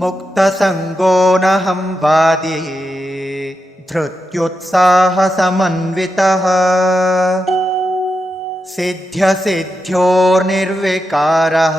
मुक्तसङ्गोऽनहं वादी धृत्युत्साहसमन्वितः। सिद्ध्यसिद्ध्योर्निर्विकारः।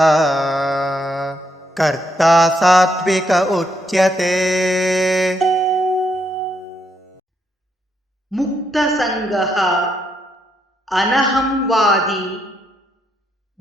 कर्ता सात्विक उच्यते। मुक्तसङ्गः अनहंवादी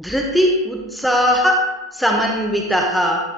धृति उत्साह समन्वितः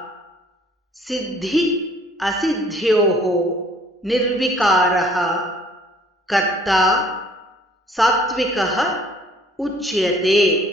सिद्धि असिद्ध्योः निर्विकारः। कर्ता सात्विकः उच्यते।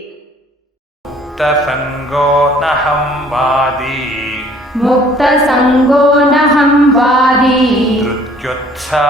मुक्तसङ्गो नहं वादी। मुक्तसङ्गो n'हं वादी। धृत्युत्साहसमन्वितः।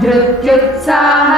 धृत्युत्साहसमन्वितः।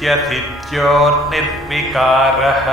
सिद्ध्यसिद्ध्योर्निर्विकारः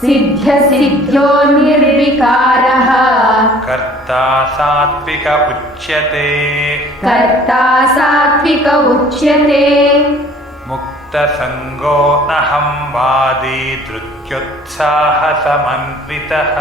सिद्ध्यसिद्ध्यो निर्विकारः कर्ता सात्विक उच्यते कर्ता सात्विक उच्यते मुक्तसङ्गो नहं वादी धृत्युत्साहसमन्वितः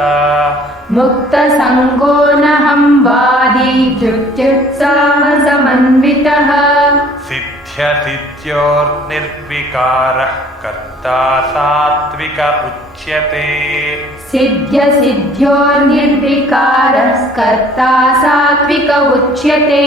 मुक्तसङ्गो n'हं वादी धृत्युत्साहसमन्वितः सिद्ध्यसिद्ध्योर्निर्विकारः कर्ता सात्विक उच्यते सिद्ध्यसिद्ध्यो निर्विकारः कर्ता सात्विक उच्यते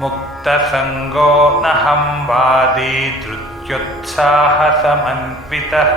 मुक्तसङ्गो नहं वादी धृत्युत्साहसमन्वितः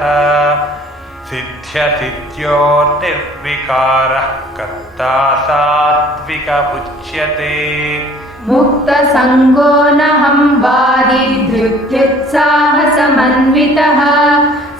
सिद्ध्यसिद्ध्योर्निर्विकारः कर्ता सात्विक उच्यते मुक्तसङ्गो n'हं वादी धृत्युत्साहसमन्वितः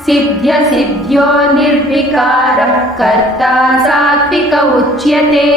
सिद्ध्यसिद्ध्यो निर्विकारः कर्ता सात्विक उच्यते